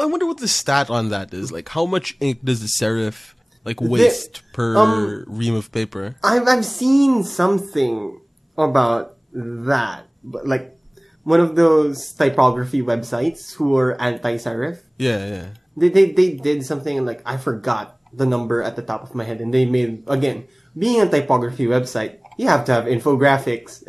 I wonder what the stat on that is. Like, how much ink does the serif like waste per um, ream of paper? I've I've seen something about that, but like one of those typography websites who are anti-serif. Yeah, yeah. They, they they did something like I forgot the number at the top of my head, and they made again being a typography website, you have to have infographics,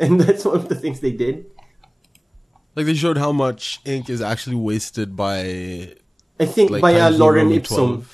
and that's one of the things they did. Like they showed how much ink is actually wasted by. I think Like by a lorem ipsum.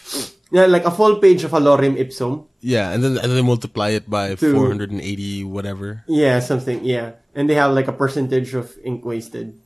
Yeah, like a full page of a lorem ipsum. Yeah, and then and then they multiply it by To- 480 whatever. Yeah, something. Yeah, and they have like a percentage of ink wasted.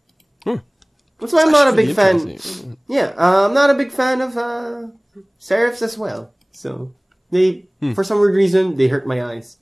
Hmm. That's why I'm not a big fan. Yeah, uh, I'm not a big fan of uh, serifs as well. So they, Hmm. for some weird reason, they hurt my eyes.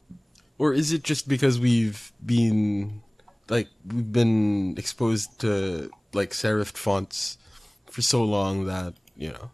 Or is it just because we've been like we've been exposed to like serif fonts for so long that, you know,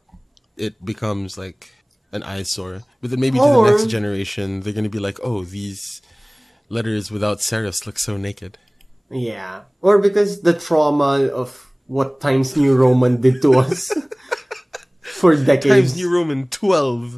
it becomes like an eyesore. But then maybe to the next generation they're gonna be like, Oh, these letters without serifs look so naked. Yeah, or because the trauma of what Times New Roman did to us for decades. Times New Roman twelve.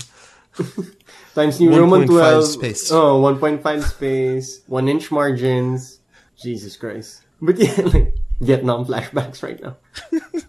Times New 1.5 Roman 12. space. Oh, 1.5 space, 1 inch margins. Jesus Christ. But yeah, like Vietnam flashbacks right now.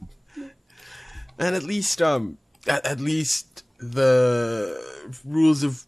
And at least um at, at least the rules of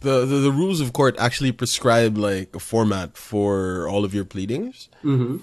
the, the the rules of court actually prescribe like a format for all of your pleadings. Mm-hmm.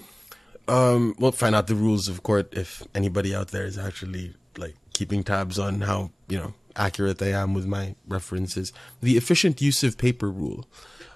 Um, we'll find out the rules of court if anybody out there is actually like keeping tabs on how you know accurate I am with my references. The efficient use of paper rule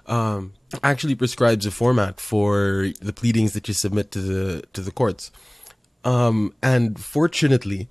um, actually prescribes a format for the pleadings that you submit to the to the courts. Um, and fortunately,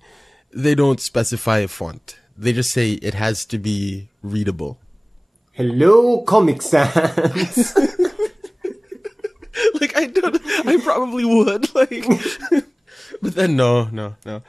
they don't specify a font. They just say it has to be readable. Hello, Comic Sans. like I don't, I probably would like, but then no, no, no.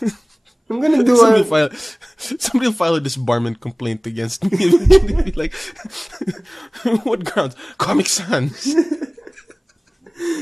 I'm gonna do Somebody a. will file, somebody will file a disbarment complaint against me. Eventually, like, what grounds? Comic Sans.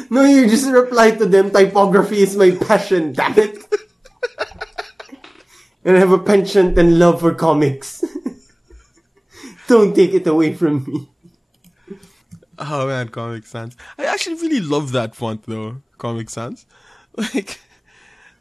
No, you just reply to them. Typography is my passion, damn it. and I have a penchant and love for comics. Don't take it away from me. Oh man, Comic Sans. I actually really love that font though, Comic Sans. Like,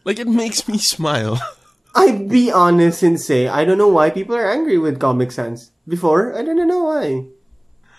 like it makes me smile. I'd be honest and say I don't know why people are angry with Comic Sans. Before, I don't know why.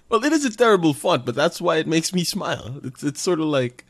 Well, it is a terrible font, but that's why it makes me smile. It's it's sort of like,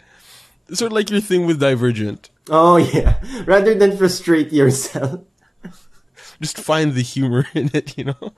it's sort of like your thing with Divergent. Oh yeah. Rather than frustrate yourself, Just find the humor in it, you know.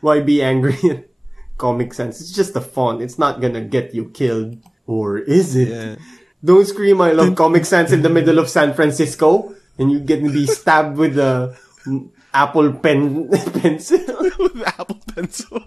why be angry at Comic Sans? It's just a font. It's not gonna get you killed. Or is it? Yeah. Don't scream I love Comic Sans in the middle of San Francisco and you get to be stabbed with a apple pen pencil. with Apple Pencil.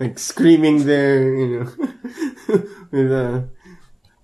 like screaming there, you know, with uh,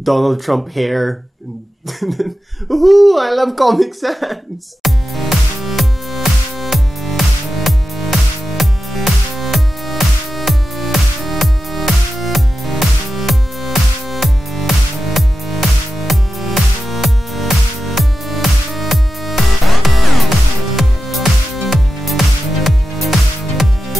Donald Trump hair. Ooh, I love Comic Sans.